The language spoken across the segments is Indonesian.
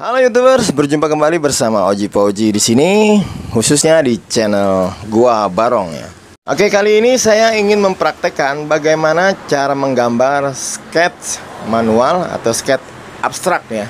Halo YouTubers, berjumpa kembali bersama Oji Pauji di sini, khususnya di channel Gua Barong ya. Oke, kali ini saya ingin mempraktekkan bagaimana cara menggambar sketch manual atau sketch abstrak ya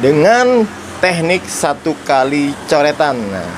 dengan teknik satu kali coretan. Nah,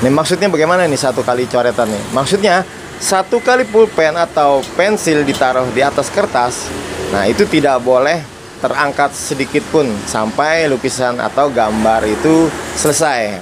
ini maksudnya bagaimana nih satu kali coretan nih? Maksudnya satu kali pulpen atau pensil ditaruh di atas kertas, nah itu tidak boleh terangkat sedikit pun sampai lukisan atau gambar itu selesai.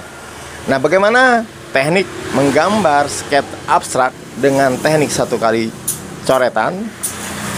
Nah, bagaimana teknik menggambar sketch abstrak dengan teknik satu kali coretan?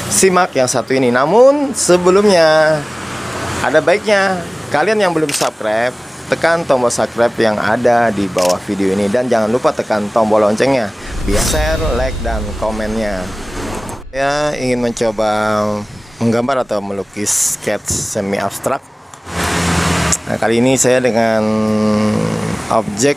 Simak yang satu ini. Namun sebelumnya ada baiknya kalian yang belum subscribe tekan tombol subscribe yang ada di bawah video ini dan jangan lupa tekan tombol loncengnya biar share, like dan komennya. Saya ingin mencoba menggambar atau melukis sketch semi abstrak. Nah, kali ini saya dengan objek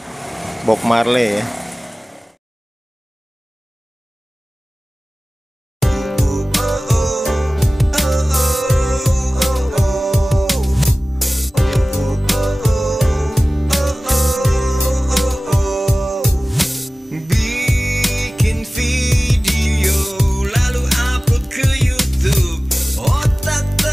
Bob Marley ya.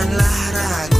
Janganlah ragu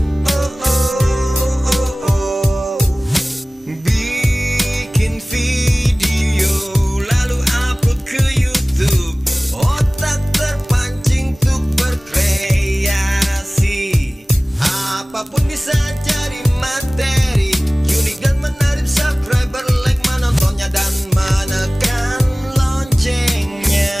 Apa pun bisa jadi materi. Unik dan menarik subscriber like menontonnya dan menekan loncengnya.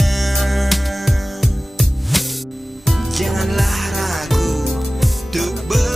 Janganlah ragu untuk berkarya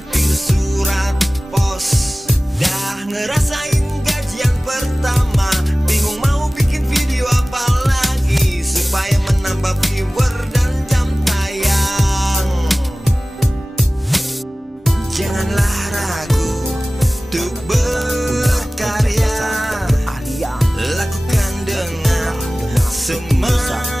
Peace.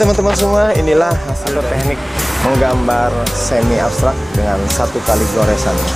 Teman-teman semua, inilah hasil teknik menggambar semi abstrak dengan satu kali goresannya.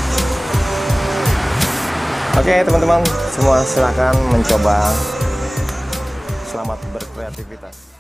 Oke teman-teman, semua silahkan mencoba. Selamat berkreativitas.